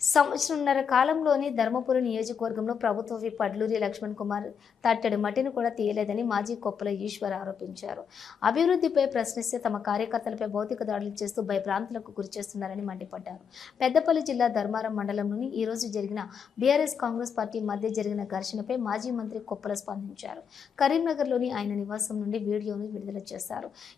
సంవత్సరంన్నర కాలంలోని ధర్మపురి నియోజకవర్గంలో ప్రభుత్వ విప్ అడ్లూరి లక్ష్మణ్ కుమార్ తట్టడి మట్టిని కూడా తీయలేదని మాజీ కొప్పల ఈశ్వర్ ఆరోపించారు. అభివృద్ధిపై ప్రశ్నిస్తే తమ కార్యకర్తలపై భౌతిక దాడులు చేస్తూ భయభ్రాంతులకు గురిచేస్తున్నారని మండిపడ్డారు. పెద్దపల్లి జిల్లా ధర్మారం మండలంలోని ఈరోజు జరిగిన బీఆర్ఎస్ కాంగ్రెస్ పార్టీ మధ్య జరిగిన ఘర్షణపై మాజీ మంత్రి కొప్పల స్పందించారు. కరీంనగర్లోని ఆయన నివాసం నుండి వీడియోను విడుదల చేశారు.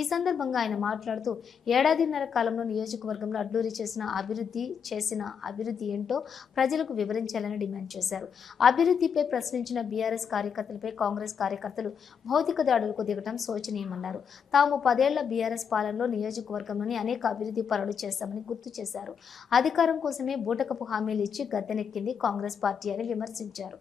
ఈ సందర్భంగా ఆయన మాట్లాడుతూ ఏడాదిన్నర కాలంలో నియోజకవర్గంలో అడ్లూరి చేసిన అభివృద్ధి చేసిన అభివృద్ధి ఏంటో ప్రజలకు వివరించాలని డిమాండ్ చేశారు. అభివృద్ధిపై ప్రశ్నించిన బీఆర్ఎస్ కార్యకర్తలపై కాంగ్రెస్ కార్యకర్తలు భౌతిక దాడులకు దిగటం శోచనీయమన్నారు. తాము పదేళ్ళ బీఆర్ఎస్ పాలనలో నియోజకవర్గంలోని అనేక అభివృద్ధి పనులు చేశామని గుర్తు చేశారు. అధికారం కోసమే బూటకపు హామీలు ఇచ్చి గద్దెనెక్కింది కాంగ్రెస్ పార్టీ అని విమర్శించారు.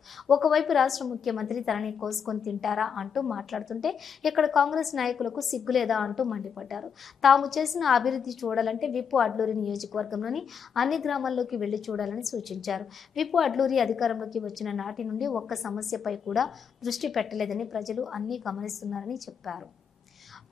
ఒకవైపు రాష్ట్ర ముఖ్యమంత్రి తనని కోసుకొని తింటారా అంటూ మాట్లాడుతుంటే ఇక్కడ కాంగ్రెస్ నాయకులకు సిగ్గులేదా అంటూ మండిపడ్డారు. తాము చేసిన అభివృద్ధి చూడాలంటే విప్పు అడ్లూరి నియోజకవర్గంలోని అన్ని గ్రామాల్లోకి వెళ్ళి చూడాలని సూచించారు. విపు అడ్లూరి అధికారంలోకి వచ్చిన నాటి నుండి ఒక్క సమస్యపై కూడా దృష్టి పెట్టలేదని ప్రజలు అన్నీ గమనిస్తున్నారని చెప్పారు.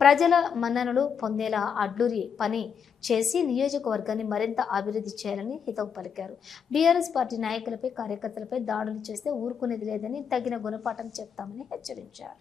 ప్రజల మన్ననలు పొందేలా అడ్లూరి పని చేసి నియోజకవర్గాన్ని మరింత అభివృద్ధి చేయాలని హితవు పలికారు. బీఆర్ఎస్ పార్టీ నాయకులపై కార్యకర్తలపై దాడులు చేస్తే ఊరుకునేది లేదని తగిన గుణపాఠం చెప్తామని హెచ్చరించారు.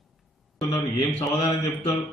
ఏం సమాధానం చెప్తారు?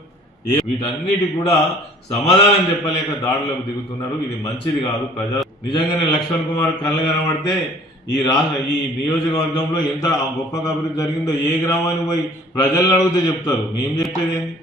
ఏ వీటన్నిటి కూడా సమాధానం చెప్పలేక దాడులకు దిగుతున్నారు. ఇది మంచిది కాదు. ప్రజలు నిజంగానే లక్ష్మణ్ కుమార్ కళ్ళు కనబడితే ఈ రాష్ట్ర ఈ నియోజకవర్గంలో ఎంత గొప్పగా అభివృద్ధి జరిగిందో ఏ గ్రామానికి పోయి ప్రజలను అడిగితే చెప్తారు. మేము చెప్పేది ఏంది?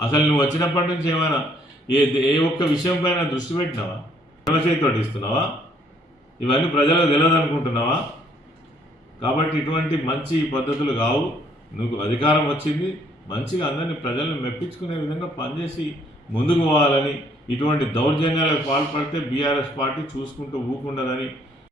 అసలు నువ్వు వచ్చినప్పటి నుంచి ఏమైనా ఏ ఏ ఒక్క విషయం పైన దృష్టి పెట్టినావా? చేతితో ఇస్తున్నావా? ఇవన్నీ ప్రజలకు తెలియదు అనుకుంటున్నావా? కాబట్టి ఇటువంటి మంచి పద్ధతులు కావు. నువ్వు అధికారం వచ్చింది. మంచిగా అందరినీ ప్రజలను మెప్పించుకునే విధంగా పనిచేసి ముందుకు పోవాలని ఇటువంటి దౌర్జన్యాలకు పాల్పడితే బీఆర్ఎస్ పార్టీ చూసుకుంటూ ఊకుండదని